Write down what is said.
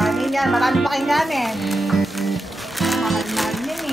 Kanin yan. Marami pa kayong ganin. Mahal-mahal yan eh.